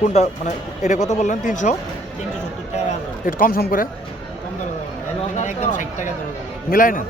কোনটা মানে এটা কত বললেন? তিনশো? একটু কম সম করে। মিলাই না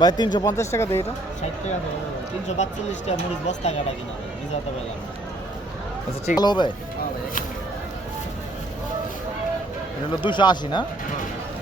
ভাই তিনশো পঞ্চাশ টাকা দিয়ে এটা। ষাট টাকা তিনশো টাকা মরিচ বস্তা কাটা কিনা আচ্ছা ঠিক ভালো হবে। এটা হলো দুশো আশি না?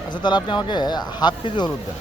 আচ্ছা তাহলে আপনি আমাকে হাফ কেজি হলুদ দেন।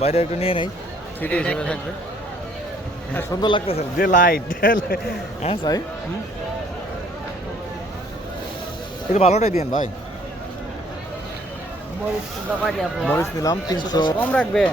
বাইরে একটু নিয়ে নেই। সিটি হিসেবে থাকবে। হ্যাঁ সুন্দর লাগতেছে। যে লাইট হ্যাঁ সাই। একটু ভালোটাই দিন ভাই। মরিচ নিলাম তিনশো। কম রাখবেন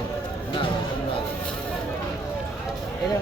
এটা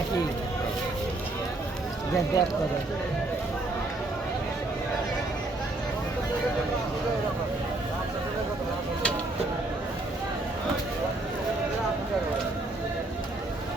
একই।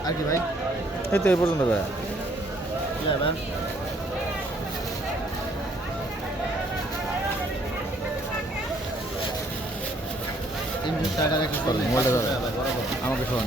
আর কি ভাই। এই তো এই পর্যন্ত ভাই। ধরে। আমাকে শোন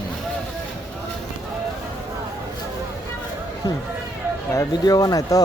ভিডিও বানায় তো।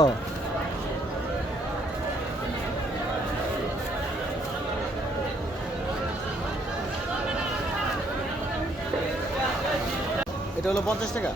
এটা হলো পঞ্চাশ টাকা?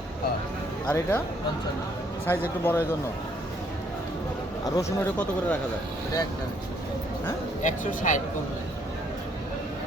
আর এটা? সাইজ একটু বড় জন্য। আর রসুন ওটা কত করে রাখা যায়? হ্যাঁ? একশো ষাট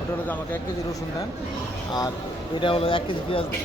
ওটা হলো আমাকে এক কেজি রসুন দেন। আর এটা হলো এক কেজি পেঁয়াজ দেন।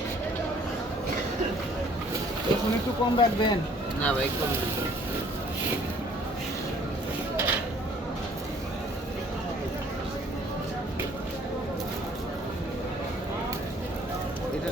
রসুন একটু কম রাখবেন। না ভাই কম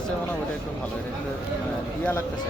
চেয়ে মনে ওটা একটু ভালো। এটা একটু মানে ইয়া লাগতেছে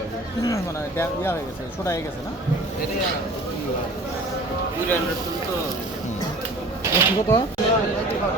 মানে ইয়া হয়ে গেছে সোটা হয়ে গেছে না? কত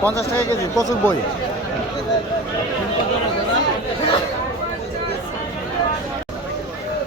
পঞ্চাশ টাকা কেজি প্রচুর বই।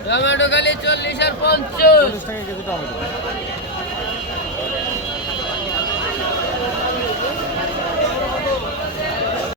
টমেটো খালি চল্লিশ আর পঞ্চাশ। টাকা কেজি টমেটো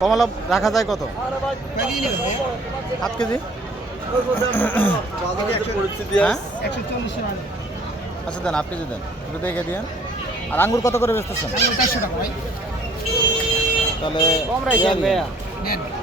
কমলা রাখা যায় কত? সাত কেজি? হ্যাঁ? আচ্ছা দেন আট কেজি দেন। একটু দেখে দিন আর আঙ্গুর কত করে বেচতেছেন? চারশো টাকা ভাই তাহলে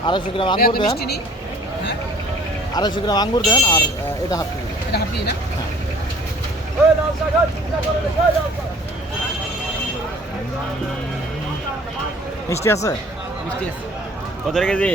আড়াইশো গ্রাম আঙ্গুর দেন। হ্যাঁ আড়াইশো গ্রাম আঙ্গুর দেন আর এটা হাফ কেজি। এটা হাফি না? মিষ্টি আছে? কত কেজি?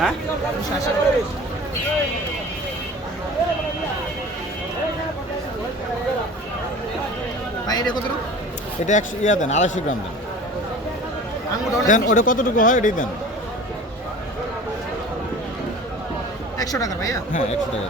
হ্যাঁ? এটা কত একশো ইয়া দেন আড়াইশো গ্রাম দেন। দেন ওটা কতটুকু হয় এটাই দেন। একশো টাকা ভাইয়া? হ্যাঁ একশো টাকা।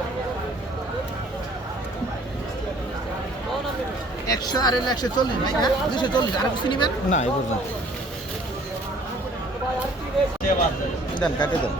একশো আর এলে একশো চল্লিশ ভাই হ্যাঁ? দুশো চল্লিশ আর কিছু নিবেন? না এই পর্যন্ত। দেন কাটে দেন।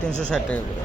তিনশো ষাট টাকা করে।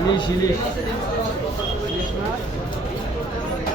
ইলিশ ইলিশ।